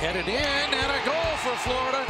Headed in and a goal for Florida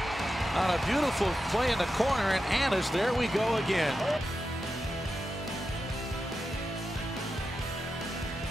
on a beautiful play in the corner. And Annis, there we go again.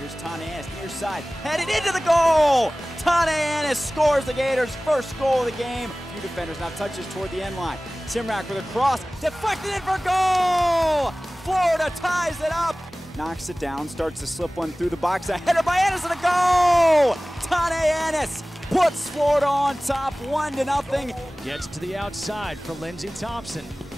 Here's Tahnai Annis near side, headed into the goal. Tahnai Annis scores the Gators' first goal of the game. A few defenders now touches toward the end line. Timrak with a cross, deflected in for goal. Florida ties it up. Knocks it down, starts to slip one through the box. A header by Annis and a goal. Tahnai Annis puts Florida on top, one to nothing. Gets to the outside for Lindsey Thompson.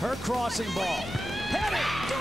Her crossing ball. Headed. Goal!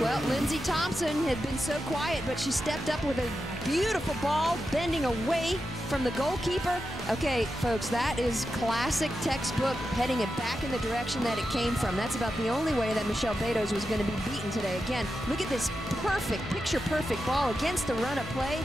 Well, Lindsey Thompson had been so quiet, but she stepped up with a beautiful ball, bending away from the goalkeeper. Okay, folks, that is classic textbook, heading it back in the direction that it came from. That's about the only way that Michelle Betos was going to be beaten today. Again, look at this perfect, picture-perfect ball against the run of play.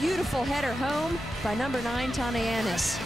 Beautiful header home by number nine, Tahnai Annis.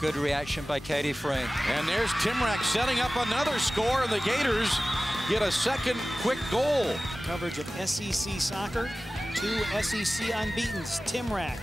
Good reaction by Katie Frame. And there's Timrak setting up another score, and the Gators get a second quick goal. Coverage of SEC soccer, two SEC unbeatens. Timrak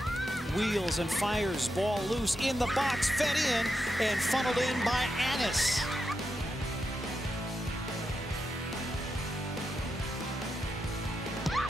wheels and fires, ball loose in the box, fed in and funneled in by Annis.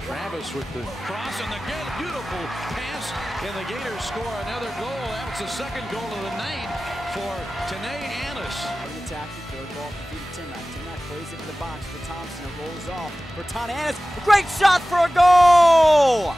Travis with the cross and the good, beautiful pass, and the Gators score another goal. That was the second goal of the night for Tahnai Annis. The attack, third ball defeated Timrak. Timrak plays it to the box for Thompson. It rolls off for Tahnai Annis. Great shot for a goal!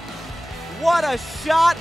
What a shot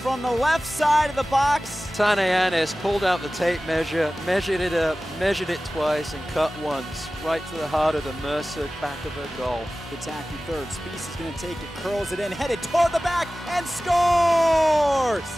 from the left side of the box. Tahnai Annis pulled out the tape measure, measured it up, measured it twice, and cut once, right to the heart of the Mercer back of her goal. Attacking third. Speece is going to take it, curls it in, headed toward the back, and scores!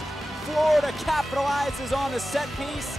Florida capitalizes on the set piece.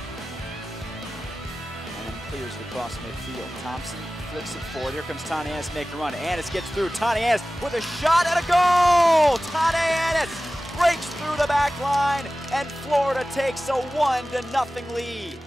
And then clears it across midfield. Thompson flicks it forward. Here comes Tahnai Annis making a run. Annis gets through. Tahnai Annis with a shot at a goal! And Florida takes a one to nothing lead.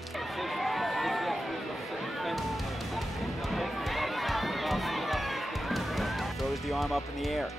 Throws the arm up in the air,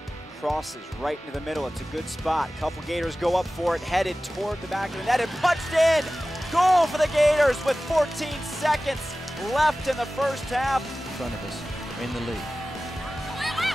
crosses right into the middle. It's a good spot. A couple Gators go up for it, headed toward the back of the net, and punched in. Goal for the Gators with 14 seconds left in the first half. In front of us, in the lead.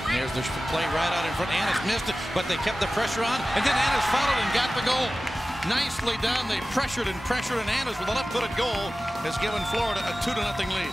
There's the play right out in front. Annis missed it, but they kept the pressure on, and then Annis followed and got the goal. Nicely done. They pressured and pressured, and Annis with a left-footed goal has given Florida a two to nothing lead.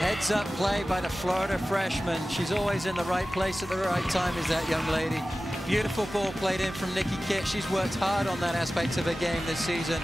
Heads up play by the Florida freshman. She's always in the right place at the right time is that young lady. Beautiful ball played in from Nikki Kitt. She's worked hard on that aspect of her game this season.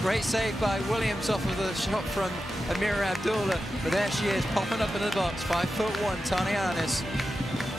Great save by Williams off of the shot from Amira Abdullah. But there she is, popping up in the box. Five foot one, Tahnai Annis.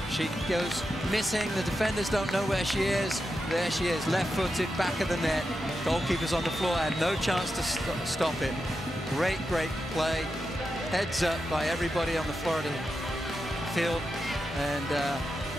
She goes missing. The defenders don't know where she is. There she is, left-footed, back of the net. Goalkeeper's on the floor, had no chance to st stop it. Great, great play. Heads up by everybody on the Florida field. And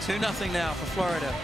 2-0 uh, now for Florida.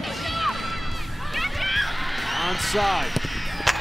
Onside.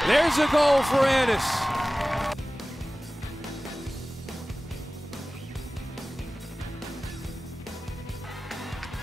There's a goal for Annis.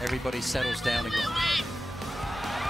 Everybody settles down again.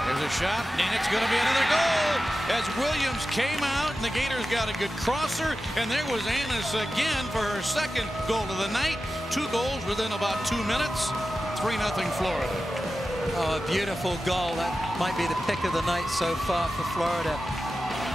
There's a shot, and it's going to be another goal as Williams came out, and the Gators got a good crosser, and there was Annis again for her second goal of the night. Two goals within about two minutes. 3-0 Florida. Oh, a beautiful goal. That might be the pick of the night so far for Florida.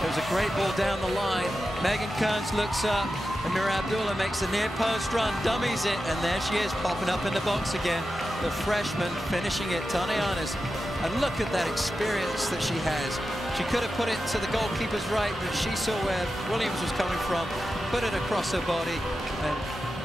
Was a great ball down the line. Megan Kearns looks up. Amir Abdullah makes a near post run, dummies it, and there she is popping up in the box again. The freshman finishing it, Tahnai And look at that experience that she has. She could have put it to the goalkeeper's right, but she saw where Williams was coming from, put it across her body, and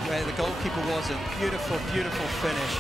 where the goalkeeper was. A Beautiful, beautiful finish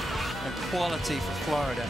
and quality for Florida.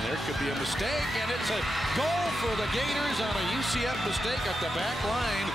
And there could be a mistake, and it's a goal for the Gators on a UCF mistake at the back line.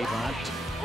Avon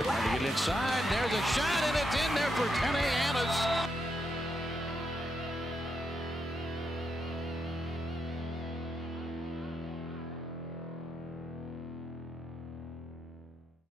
trying to get inside. There's a shot, and it's in there for Tahnai Annis.